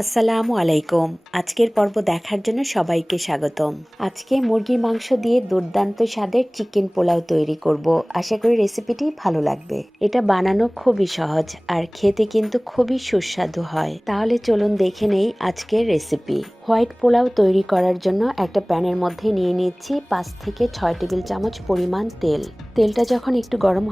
আসসালামু আলাইকুম। আজকের পর্ব দেখার জন্য সবাইকে স্বাগতম। আজকে মুরগির মাংস দিয়ে দুর্দান্ত স্বাদের চিকেন পোলাও তৈরি করব। আশা করি রেসিপিটি ভালো লাগবে। এটা বানানো খুবই সহজ আর খেতে কিন্তু খুবই সুস্বাদু হয়। তাহলে চলুন দেখে নেই আজকের রেসিপি। হোয়াইট পোলাও তৈরি করার জন্য একটা প্যানের মধ্যে নিয়ে নিচ্ছি পাঁচ থেকে ছয় টেবিল চামচ পরিমাণ তেল। তেলটা যখন একটু গরম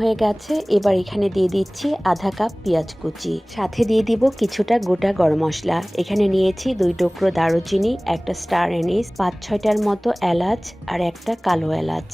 হয়ে গেছে, এবার এখানে দিয়ে দিচ্ছি আধা কাপ পেঁয়াজ কুচি। সাথে দিয়ে দিব কিছুটা গোটা গরম মশলা। এখানে নিয়েছি দুই টুকরো দারুচিনি, একটা স্টার এনিস পাঁচ ছয়টার মতো এলাচ আর একটা কালো এলাচ।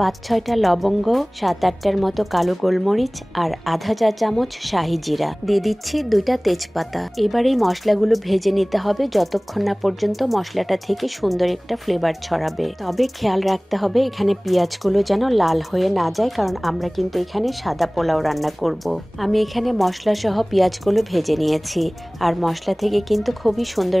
পাঁচ ছয়টা লবঙ্গ সাত আটটার মতো কালো গোলমরিচ আর আধা চা চামচ শাহি জিরা। দিয়ে দিচ্ছি দুইটা তেজপাতা। এবার এই মশলাগুলো ভেজে নিতে হবে যতক্ষণ না পর্যন্ত মশলাটা থেকে সুন্দর একটা ফ্লেভার ছড়াবে। তবে খেয়াল রাখতে হবে এখানে পেঁয়াজগুলো যেন লাল হয়ে না যায়, কারণ আমরা কিন্তু এখানে সাদা পোলাও রান্না করব। আমি এখানে মশলা সহ পেঁয়াজগুলো ভেজে নিয়েছি আর মশলা থেকে কিন্তু খুবই সুন্দর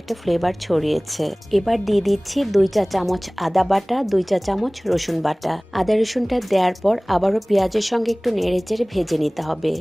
একটা ফ্লেভার ছড়িয়েছে। এবার দিয়ে দিচ্ছি দুই চা চামচ আদা বাটা, দুই চা চামচ রসুন বাটা। আদা রসুনটা দেওয়ার পর আবারও পেঁয়াজের সঙ্গে একটু নেড়ে চেড়ে ভেজে নিতে হবে।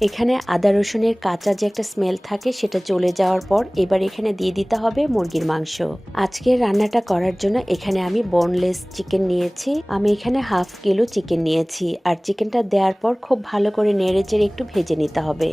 এখানে আদা রসুনের কাঁচা যে একটা স্মেল থাকে সেটা চলে যাওয়ার পর এবার এখানে দিয়ে দিতে হবে মুরগির মাংস। আজকের রান্নাটা করার জন্য এখানে আমি বোনলেস চিকেন নিয়েছি। আমি এখানে হাফ কিলো চিকেন নিয়েছি। আর চিকেনটা দেওয়ার পর খুব ভালো করে নেড়ে চেড়ে একটু ভেজে নিতে হবে।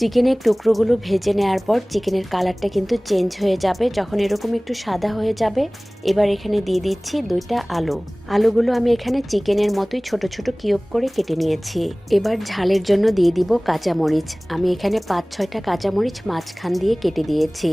চিকেনের টুকরোগুলো ভেজে নেওয়ার পর চিকেনের কালারটা কিন্তু চেঞ্জ হয়ে যাবে। যখন এরকম একটু সাদা হয়ে যাবে, এবার এখানে দিয়ে দিচ্ছি দুইটা আলু। আলুগুলো আমি এখানে চিকেনের মতোই ছোট ছোট কিউব করে কেটে নিয়েছি। এবার ঝালের জন্য দিয়ে দিব কাঁচামরিচ। আমি এখানে পাঁচ ছয়টা কাঁচামরিচ মাঝখান দিয়ে কেটে দিয়েছি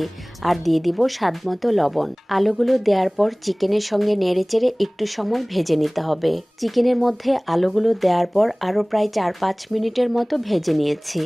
আর দিয়ে দিব স্বাদ মতো লবণ। আলুগুলো দেওয়ার পর চিকেনের সঙ্গে নেড়ে চেড়ে একটু সময় ভেজে নিতে হবে। চিকেনের মধ্যে আলুগুলো দেওয়ার পর আরও প্রায় চার পাঁচ মিনিটের মতো ভেজে নিয়েছি।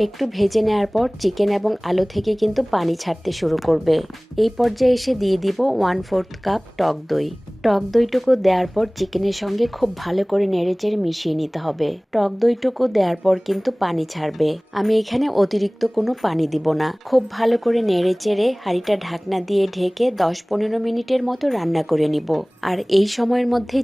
একটু ভেজে নেওয়ার পর চিকেন এবং আলু থেকে কিন্তু পানি ছাড়তে শুরু করবে। এই পর্যায়ে এসে দিয়ে দিব ওয়ান ফোর্থ কাপ টক দই। টক দইটুকু দেওয়ার পর চিকেনের সঙ্গে খুব ভালো করে নেড়েচেড়ে মিশিয়ে নিতে হবে। টক দইটুকু দেওয়ার পর কিন্তু পানি ছাড়বে। আমি এখানে অতিরিক্ত কোনো পানি দিব না। খুব ভালো করে নেড়েচেড়ে হাঁড়িটা ঢাকনা দিয়ে ঢেকে দশ পনেরো মিনিটের মতো রান্না করে নিব। আর এই সময়ের মধ্যে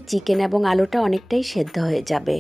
চিকেন এবং আলুটা অনেকটাই সেদ্ধ হয়ে যাবে।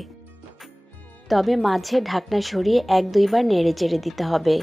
তবে মাঝে ঢাকনা সরিয়ে এক দুইবার নেড়ে চেড়ে দিতে হবে।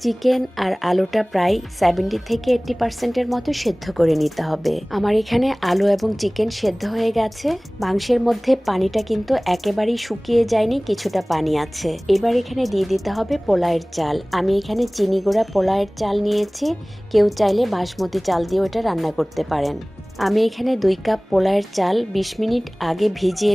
চিকেন আর আলুটা প্রায় সেভেন্টি থেকে এইট্টি পার্সেন্টের মতো সেদ্ধ করে নিতে হবে। আমার এখানে আলু এবং চিকেন সেদ্ধ হয়ে গেছে। মাংসের মধ্যে পানিটা কিন্তু একেবারেই শুকিয়ে যায়নি, কিছুটা পানি আছে। এবার এখানে দিয়ে দিতে হবে পোলায়ের চাল। আমি এখানে চিনি গুঁড়া পোলায়ের চাল নিয়েছি। কেউ চাইলে বাসমতি চাল দিয়েও এটা রান্না করতে পারেন। আমি এখানে দুই কাপ পোলায়ের চাল ২০ মিনিট আগে ভিজিয়ে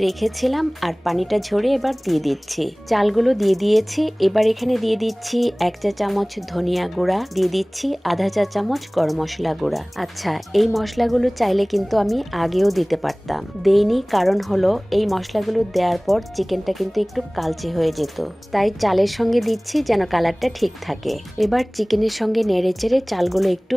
রেখেছিলাম আর পানিটা ঝরে এবার দিয়ে দিচ্ছি। চালগুলো দিয়ে দিয়েছি, এবার এখানে দিয়ে দিচ্ছি এক চা চামচ ধনিয়া গুঁড়া, দিয়ে দিচ্ছি আধা চা চামচ গরম মশলা গুঁড়া। আচ্ছা এই মশলাগুলো চাইলে কিন্তু আমি আগেও দিতে পারতাম। দেইনি, কারণ হলো এই মশলাগুলো দেওয়ার পর চিকেনটা কিন্তু একটু কালচে হয়ে যেত। তাই চালের সঙ্গে দিচ্ছি যেন কালারটা ঠিক থাকে। এবার চিকেনের সঙ্গে নেড়ে চেড়ে চালগুলো একটু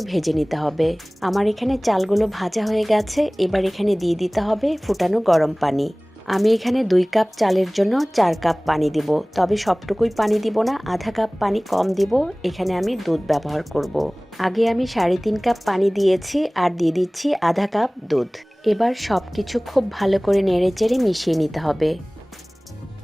ভেজে নিতে হবে। আমার এখানে চালগুলো ভাজা হয়ে গেছে, এবার এখানে দিয়ে দিতে হবে ফুটানো গরম পানি। আমি এখানে দুই কাপ চালের জন্য চার কাপ পানি দিব, তবে সবটুকুই পানি দিব না, আধা কাপ পানি কম দিব, এখানে আমি দুধ ব্যবহার করব। আগে আমি সাড়ে তিন কাপ পানি দিয়েছি আর দিয়ে দিচ্ছি আধা কাপ দুধ। এবার সব কিছু খুব ভালো করে নেড়ে চেড়ে মিশিয়ে নিতে হবে।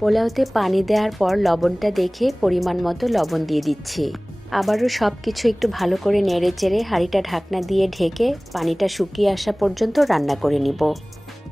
পোলাওতে পানি দেওয়ার পর লবণটা দেখে পরিমাণ মতো লবণ দিয়ে দিচ্ছি। আবারও সব কিছু একটু ভালো করে নেড়ে চেড়ে হাঁড়িটা ঢাকনা দিয়ে ঢেকে পানিটা শুকিয়ে আসা পর্যন্ত রান্না করে নিব।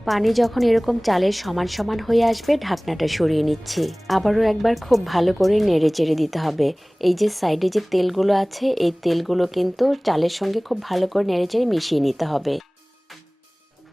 পানি যখন এরকম চালের সমান সমান হয়ে আসবে, ঢাকনাটা সরিয়ে নিচ্ছি। আবারও একবার খুব ভালো করে নেড়ে চেড়ে দিতে হবে। এই যে সাইডে যে তেলগুলো আছে, এই তেলগুলো কিন্তু চালের সঙ্গে খুব ভালো করে নেড়ে চেড়ে মিশিয়ে নিতে হবে।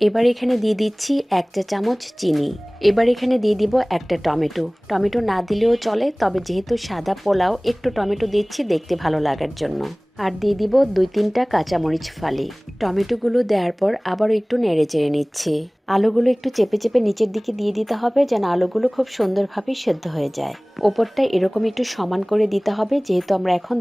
এবার এখানে দিয়ে দিচ্ছি এক চা চামচ চিনি। এবার এখানে দিয়ে দিব একটা টমেটো। টমেটো না দিলেও চলে, তবে যেহেতু সাদা পোলাও, একটু টমেটো দিচ্ছি দেখতে ভালো লাগার জন্য। আর দিয়ে দিব দুই তিনটা কাঁচামরিচ ফালি। টমেটোগুলো দেওয়ার পর আবারও একটু নেড়ে চেড়ে নিচ্ছি। আলুগুলো একটু চেপে চেপে নিচের দিকে দিয়ে দিতে হবে যেন আলুগুলো খুব সুন্দরভাবে সেদ্ধ হয়ে যায়। ওপরটা এরকম একটু সমান করে দিতে হবে, যেহেতু আমরা এখন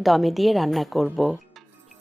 দমে দিয়ে রান্না করব।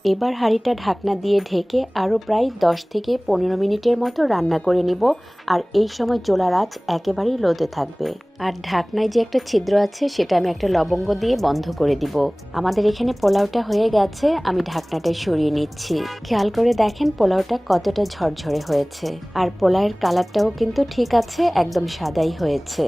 এবার হাঁড়িটা ঢাকনা দিয়ে ঢেকে আরও প্রায় দশ থেকে পনেরো মিনিটের মতো রান্না করে নিব, আর এই সময় চোলার আঁচ একেবারেই লোতে থাকবে। আর ঢাকনায় যে একটা ছিদ্র আছে, সেটা আমি একটা লবঙ্গ দিয়ে বন্ধ করে দিব। আমাদের এখানে পোলাওটা হয়ে গেছে, আমি ঢাকনাটা সরিয়ে নিচ্ছি। খেয়াল করে দেখেন পোলাওটা কতটা ঝরঝরে হয়েছে, আর পোলাওয়ের কালারটাও কিন্তু ঠিক আছে, একদম সাদাই হয়েছে।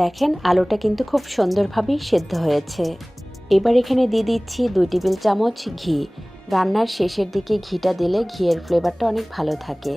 দেখেন আলুটা কিন্তু খুব সুন্দরভাবেই সেদ্ধ হয়েছে। এবার এখানে দিয়ে দিচ্ছি দুই টেবিল চামচ ঘি। রান্নার শেষের দিকে ঘিটা দিলে ঘিয়ের ফ্লেভারটা অনেক ভালো থাকে।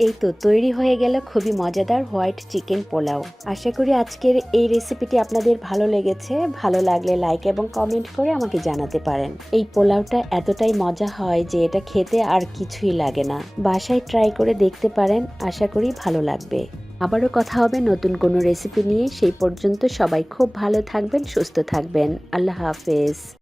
এই তো তৈরি হয়ে গেল খুবই মজাদার হোয়াইট চিকেন পোলাও। আশা করি আজকের এই রেসিপিটি আপনাদের ভালো লেগেছে। ভালো লাগলে লাইক এবং কমেন্ট করে আমাকে জানাতে পারেন। এই পোলাওটা এতটাই মজা হয় যে এটা খেতে আর কিছুই লাগে না। বাসায় ট্রাই করে দেখতে পারেন। আশা করি ভালো লাগবে। আবারও কথা হবে নতুন কোনো রেসিপি নিয়ে। সেই পর্যন্ত সবাই খুব ভালো থাকবেন, সুস্থ থাকবেন। আল্লাহ হাফেজ।